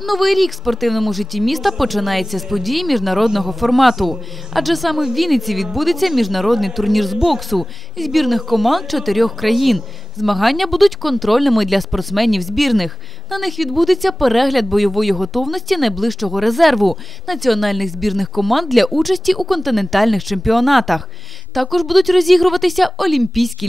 Новий рік в спортивному житті міста починається з подій міжнародного формату. Адже саме в Вінниці відбудеться міжнародний турнір з боксу збірних команд чотирьох країн. Змагання будуть контрольними для спортсменів збірних. На них відбудеться перегляд бойової готовності найближчого резерву національних збірних команд для участі у континентальних чемпіонатах. Також будуть розігруватися олімпійські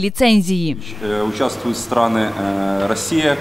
ліцензії. Э, Участвуют страны э, Россия,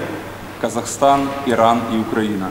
Казахстан, Иран и Украина.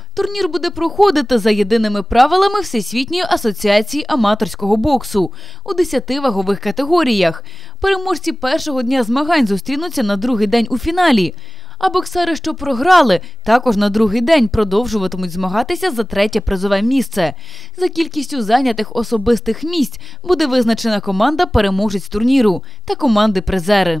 Турнір буде проходити за єдиними правилами Всесвітньої асоціації аматорського боксу у 10 вагових категоріях. Переможці першого дня змагань зустрінуться на другий день у фіналі. А боксери, що програли, також на другий день продовжуватимуть змагатися за третє призове місце. За кількістю зайнятих особистих місць буде визначена команда переможець турніру та команди-призери.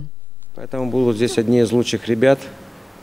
Поэтому будут здесь одни из лучших ребят,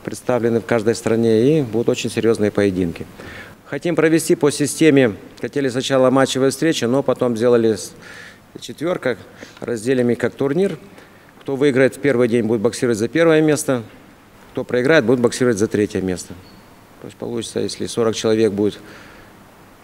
представлены в каждой стране, и будут очень серьезные поединки. Хотим провести по системе, хотели сначала матчевые встречи, но потом сделали четверка, разделим их как турнир. Кто выиграет в первый день, будет боксировать за первое место, кто проиграет, будет боксировать за третье место. То есть получится, если 40 человек будет,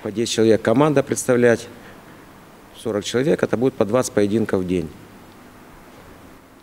по 10 человек команда представлять, 40 человек, это будет по 20 поединков в день.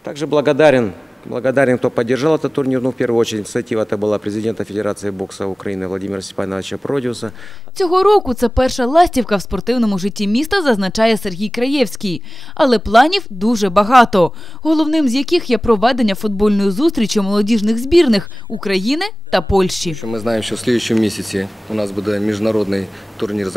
Также благодарен, благодарен, кто поддержал этот турнир. Ну, в первую очередь, инициатива это была президента Федерации бокса Украины Владимира Степановича Продиуса. Цього року це перша ластівка в спортивному житті міста, зазначає Сергій Краєвський. Але планів дуже багато. Головним з яких є проведення футбольної зустрічі молодіжних збірних України та Польщі. Що ми знаємо, що в слідчому місяці у нас буде міжнародний турнір з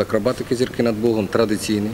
акробатики зірки над Богом, традиційний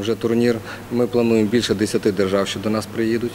вже турнір. Ми плануємо більше 10 держав, що до нас приїдуть.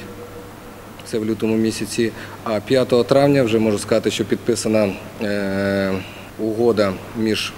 Це в лютому місяці. А 5 травня вже можу сказати, що підписана е, угода між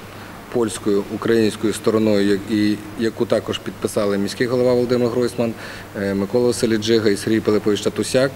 польською українською стороною, і яку також підписали міський голова Володимир Гройсман, е, Микола Джига і Сергій Пилипович Татусяк,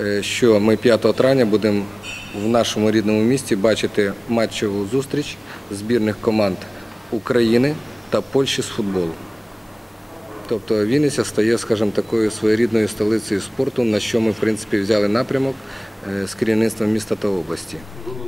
е, що ми 5 травня будемо в нашому рідному місті бачити матчеву зустріч збірних команд України та Польщі з футболу. Тобто Вінниця стає, скажімо, такою своєрідною столицею спорту, на що ми, в принципі, взяли напрямок е, з керівництвом міста та області.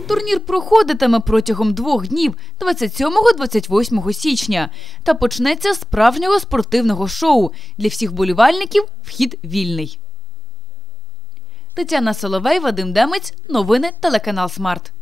Турнір проходитиме протягом двох днів 27-28 січня та почнеться з справжнього спортивного шоу. Для всіх болівальників вхід вільний. Тетяна Соловей, Вадим Демець. Новини телеканал Смарт.